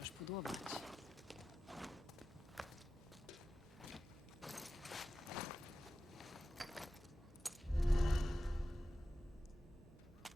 możesz pudłować.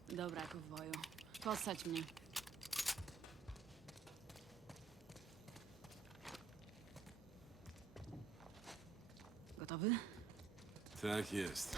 Dobra, kowboju. Posadź mnie. Gotowy? Tak jest.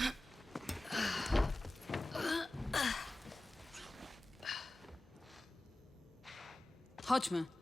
Chodźmy.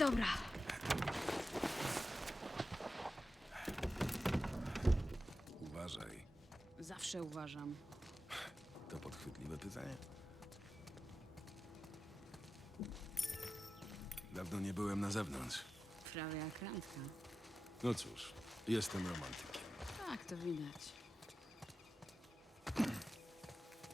Dobra. Uważaj. Zawsze uważam. To podchwytliwe pytanie. Dawno nie byłem na zewnątrz. Prawie jak randka. No cóż, jestem romantykiem. Tak, to widać.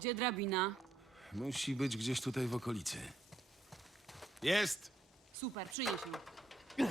Gdzie drabina? Musi być gdzieś tutaj w okolicy. Jest! Super, przynieś ją.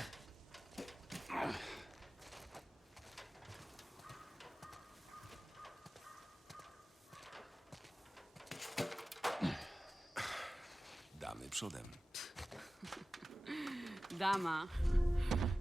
Damy przodem. Dama.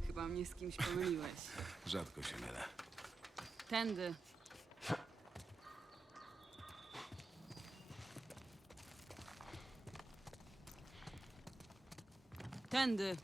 Chyba mnie z kimś pomyliłeś. Rzadko się mylę. Tędy. Tędy.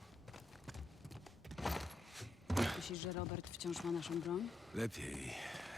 Myślisz, że Robert wciąż ma naszą broń? Lepiej,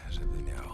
żeby miał.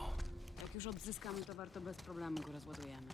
Jak już odzyskamy towar, to bez problemu go rozładujemy.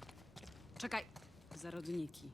Czekaj. Zarodniki.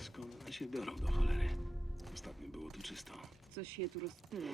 Skąd one się biorą do cholery? Ostatnio było tu czysto. Coś się tu rozpyla.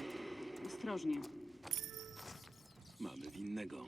Ostrożnie. Mamy winnego.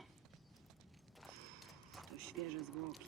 To świeże zwłoki.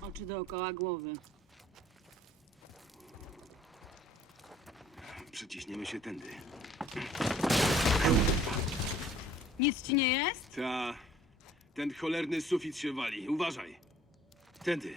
Oczy dookoła głowy. Przeciśniemy się tędy. Nic ci nie jest? Ta. Ten cholerny sufit się wali. Uważaj. Tędy.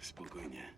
Spokojnie.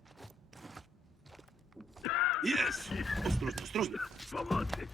Jest! Ostrożnie, ostrożnie. Pomocy!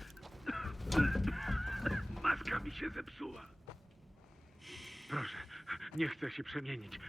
Maska mi się zepsuła. Proszę, nie chcę się przemienić.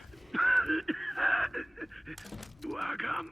Błagam.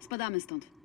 Spadamy stąd.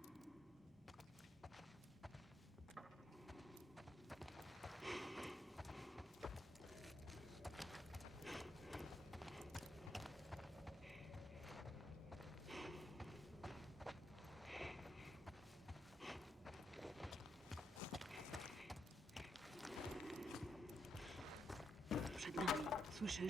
那。苏神，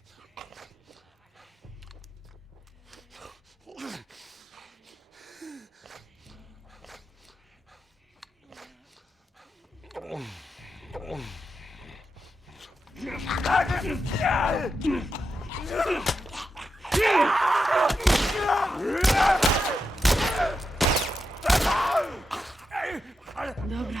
Dobra.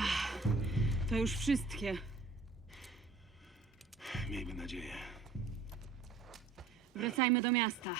To już wszystkie. Miejmy nadzieję. Wracajmy do miasta.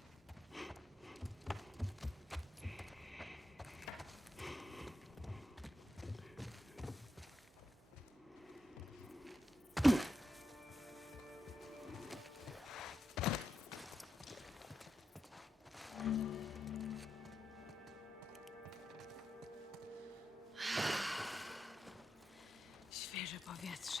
Powietrze.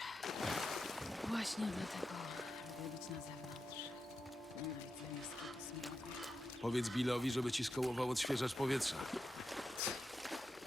Właśnie dlatego lubię być na zewnątrz. Nienawidzę niskiego smogu. Powiedz Billowi, żeby ci skołował odświeżacz powietrza.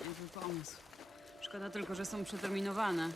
Niezły pomysł. Szkoda tylko, że są przeterminowane.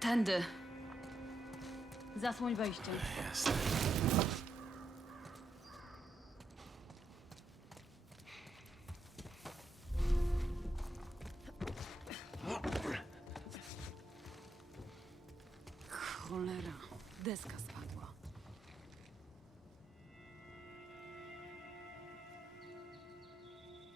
Tędy. Zasłoń wejście. Jest.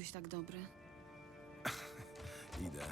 Byłbyś tak dobry. Idę.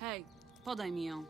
Hej, podaj mi ją.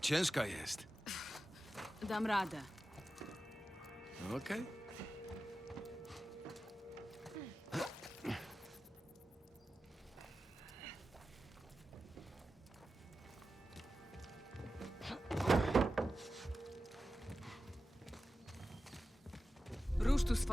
Ciężka jest. Dam radę. Okej.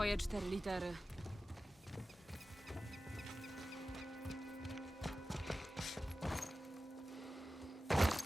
Swoje cztery litery.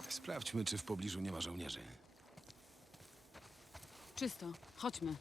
Sprawdźmy, czy w pobliżu nie ma żołnierzy. Czysto. Chodźmy.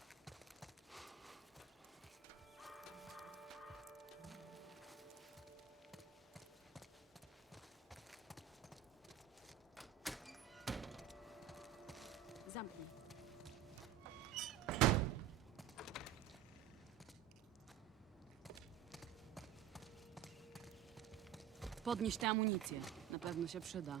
Podnieś tę amunicję. Na pewno się przyda.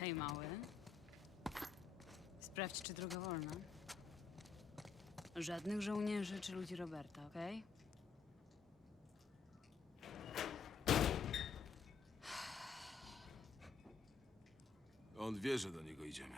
Hej, mały. Sprawdź, czy droga wolna. Żadnych żołnierzy czy ludzi Roberta, okej? On wie, że do niego idziemy.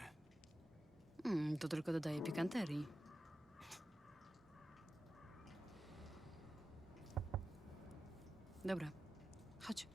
Mm, to tylko dodaje pikanterii. Dobra, chodź.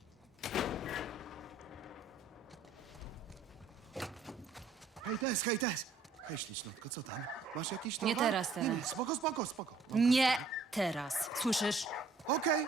Hej, Tess, hej, Tess! Hej, ślicznotko, co tam? Masz jakiś Nie towar? teraz, Nie, nie, teraz. spoko, spoko, spoko. Nie teraz, słyszysz? Okej,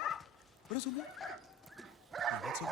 rozumiem. Nie ma co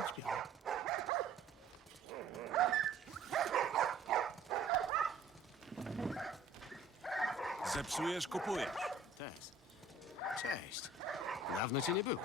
wyśpiewać. Zepsujesz, kupujesz. Tess. Cześć. Dawno cię nie było.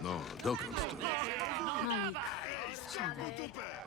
No, dokąd tu?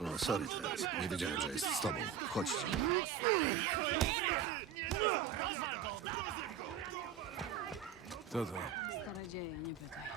O, sorry teraz. Nie wiedziałem, że jest z tobą. Chodźcie. Kto to? Pytaj.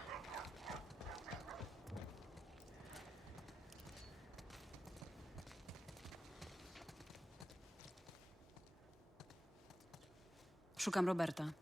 Szukam Roberta.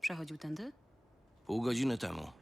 Przechodził tędy? Pół godziny temu.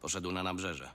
Poszedł na nabrzeże.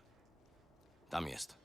Tam jest.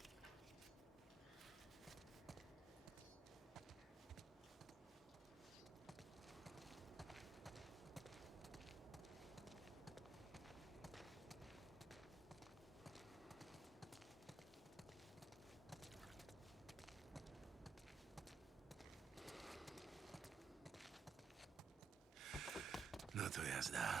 To jazda.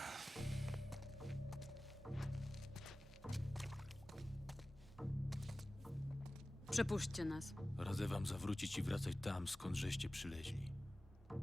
Przepuśćcie nas. Radzę wam zawrócić i wracać tam, skąd żeście przyleźli.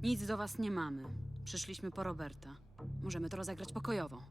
Nic do was nie mamy. Przyszliśmy po Roberta. Możemy to rozegrać pokojowo.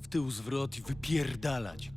W tył zwrot i wypierdalać.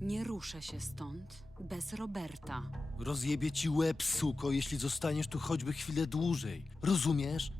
Nie ruszę się stąd bez Roberta. Rozjebie ci łeb, suko, jeśli zostaniesz tu choćby chwilę dłużej. Rozumiesz?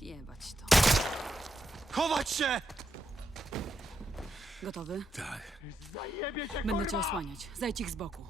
Jebać to. Chować się! Gotowy? Tak. Będę cię osłaniać. Zajdź ich z boku.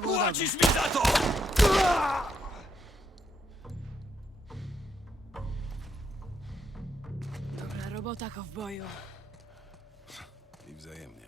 Było dobre. mi za to! Dobra robota, kowboju. I wzajemnie.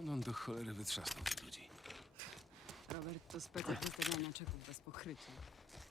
Skąd on do cholery wytrzasnął tych ludzi? Robert to specjal wystawiania czeków bez pokrycia.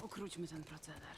Ukróćmy ten proceder.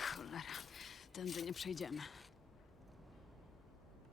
Cholera, tędy nie przejdziemy.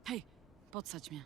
Hej, podsadź mnie.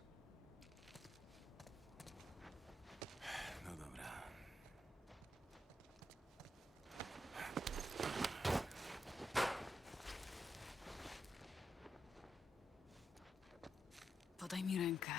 Mi rękę.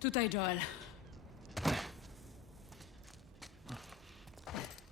Tutaj, Joel.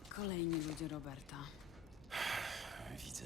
Kolejni ludzie Roberta. Widzę.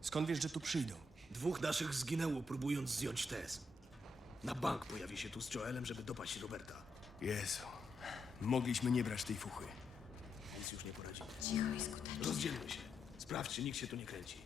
Skąd wiesz, że tu przyjdą? Dwóch naszych zginęło, próbując zdjąć test. Na bank pojawi się tu z Joelem, żeby dopaść Roberta. Jezu. Mogliśmy nie brać tej fuchy. Nic już nie poradzimy. Cicho i skutecznie. Rozdzielmy się. Sprawdź, czy nikt się tu nie kręci.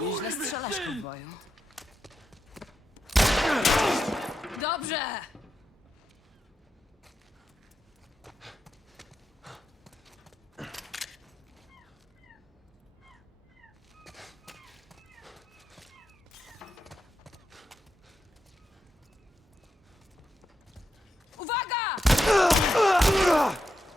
Nieźle strzelasz, kowboju. Dobrze!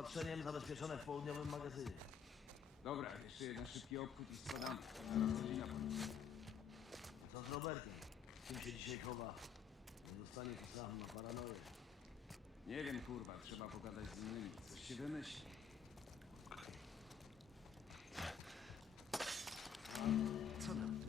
Zaopatrzeniem zabezpieczone w południowym magazynie. Dobra, jeszcze jeden szybki obchód i spadamy. Godzina Co z Robertem? Kim się dzisiaj chowa? Nie zostanie tu sam na paranoję. Nie wiem, kurwa, trzeba pogadać z innymi. Coś się wymyśli. Co tam?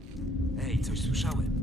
Ej, coś słyszałem.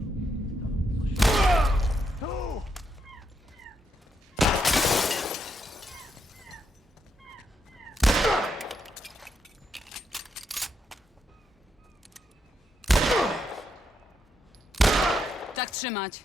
Tak trzymać.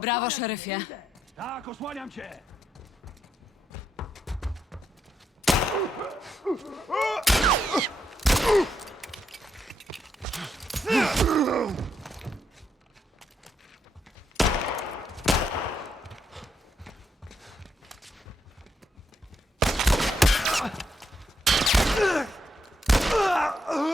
Brawo, szeryfie. Szlak, osłaniam cię!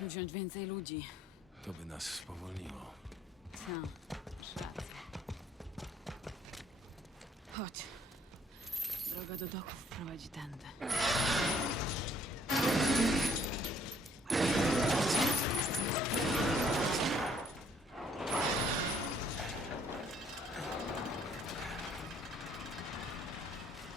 Mogliśmy wziąć więcej ludzi. To by nas spowolniło. Co? Masz rację. Chodź. Droga do doków prowadzi tędy.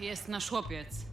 Jest nasz chłopiec.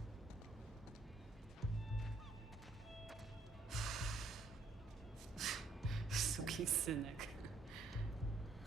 Suki synek.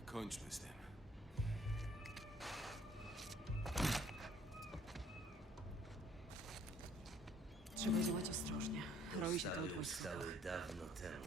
Kończmy z tym. Trzeba działać ostrożnie. Roi się to od głosu. Stały dawno temu.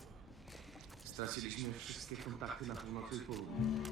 Straciliśmy wszystkie kontakty na północy i południu.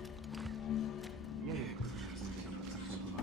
Nie wiem, jak to się będzie nam zawsze bywa.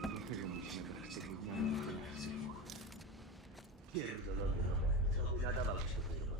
Dlatego musimy brać tego dnia na Pierdolony Robert. To by nadawał się do tej roboty.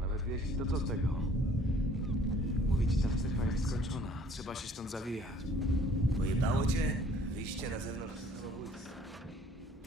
Nawet jeśli to co z tego? Mówię ci, ta cecha jest skończona. Trzeba się stąd zawijać. Pojebało cię? Wyjście na zewnątrz samobójstwo.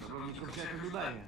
Zawodnikom się jakoś udaje.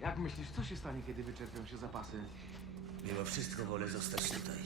Jak myślisz, co się stanie, kiedy wyczerpią się zapasy? Mimo wszystko wolę zostać tutaj.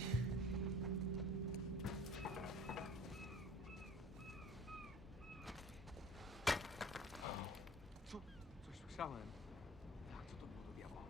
Co? Coś słyszałem. Jak co to było do diabła?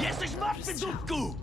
Jesteś martwy, dupku!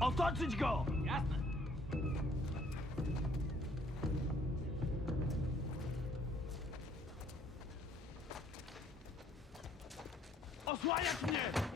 Otoczyć go! Jasne. Osłaniać mnie!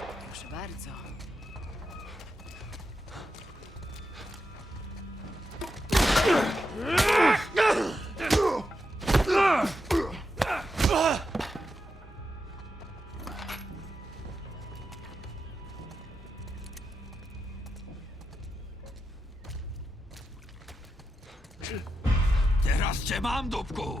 Teraz cię mam, dupku!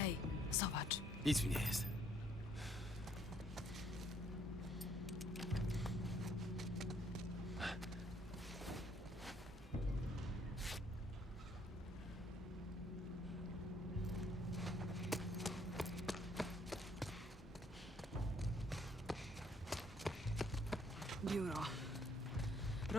Ej, zobacz. Nic mi nie jest.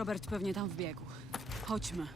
Robert pewnie tam wbiegł. Chodźmy.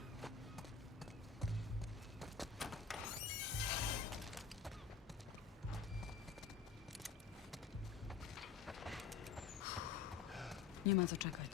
Nie ma co czekać.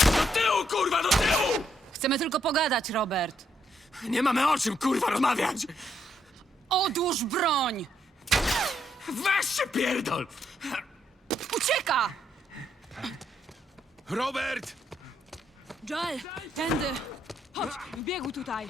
Do tyłu, kurwa, do tyłu! Chcemy tylko pogadać, Robert. Nie mamy o czym, kurwa, rozmawiać! Odłóż broń! Weź się pierdol! Ucieka! Robert! Joel, tędy! Chodź, wbiegł tutaj.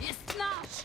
Jest nasz!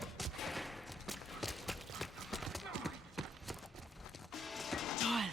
Joel!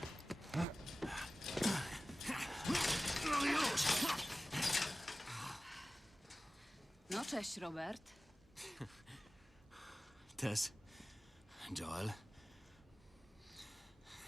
No cześć, Robert. Tess. Joel.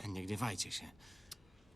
Nie gniewajcie się.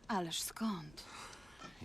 Ależ skąd?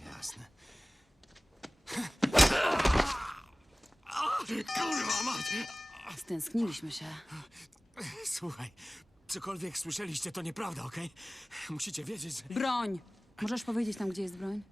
Jasne. Kurwa mać! Stęskniliśmy się. Słuchaj, cokolwiek słyszeliście, to nieprawda, okej? Musicie wiedzieć, że... Broń! Możesz powiedzieć tam, gdzie jest broń?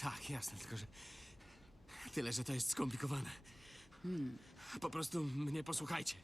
Tak, jasne, tylko że... Tyle, że to jest skomplikowane. Po prostu mnie posłuchajcie.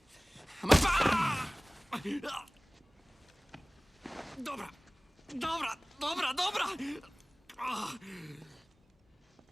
Dobra, dobra, dobra, dobra!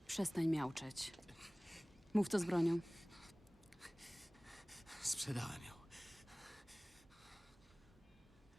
Przestań miauczeć. Mów to z bronią. Sprzedałem ją.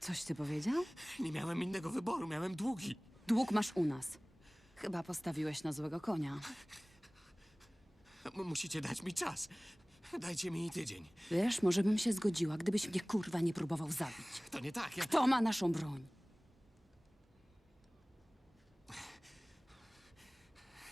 Coś ty powiedział? Nie miałem innego wyboru, miałem długi. Dług masz u nas. Chyba postawiłeś na złego konia. M- musicie dać mi czas. Dajcie mi tydzień. Wiesz, może bym się zgodziła, gdybyś mnie kurwa nie próbował zabić. To nie tak, ja... Kto ma naszą broń?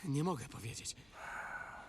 Nie mogę powiedzieć.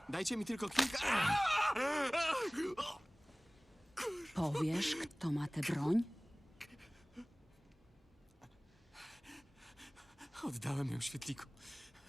Dajcie mi tylko kilka... Powiesz, kto ma tę broń? Oddałem ją świetliku.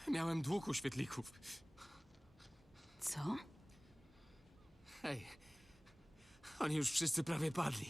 Miałem dług u świetlików. Co? Hej, oni już wszyscy prawie padli.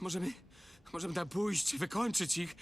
Możemy, możemy tam pójść, wykończyć ich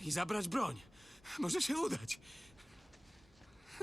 i zabrać broń. Może się udać.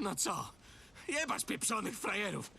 No co? Jebać pieprzonych frajerów.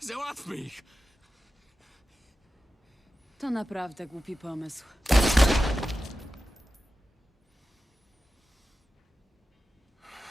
Załatwmy ich. To naprawdę głupi pomysł.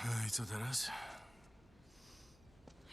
No i co teraz?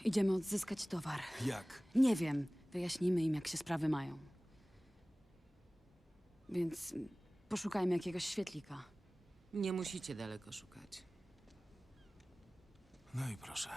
Idziemy odzyskać towar. Jak? Nie wiem. Wyjaśnimy im, jak się sprawy mają. Więc poszukajmy jakiegoś świetlika. Nie musicie daleko szukać. No i proszę.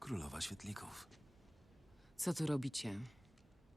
Królowa świetlików. Co tu robicie?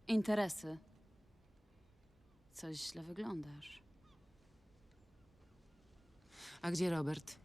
Interesy. Coś źle wyglądasz. A gdzie Robert?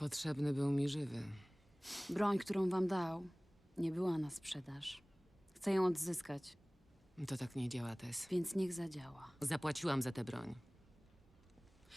Potrzebny był mi żywy. Broń, którą wam dał, nie była na sprzedaż. Chcę ją odzyskać, To tak nie działa, Tess. więc niech zadziała. Zapłaciłam za tę broń.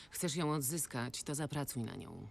Chcesz ją odzyskać, to zapracuj na nią.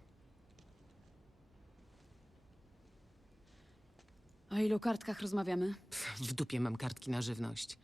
O ilu kartkach rozmawiamy? W dupie mam kartki na żywność.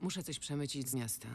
Muszę coś przemycić z miasta.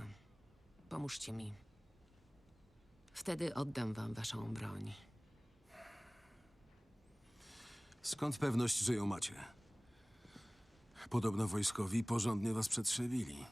Pomóżcie mi. Wtedy oddam wam waszą broń. Skąd pewność, że ją macie? Podobno wojskowi porządnie was przetrzewili.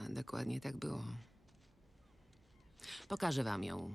A dokładnie tak było. Pokażę wam ją.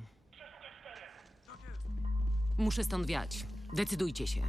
Muszę stąd wiać. Decydujcie się.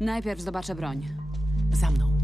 Najpierw zobaczę broń. Za mną.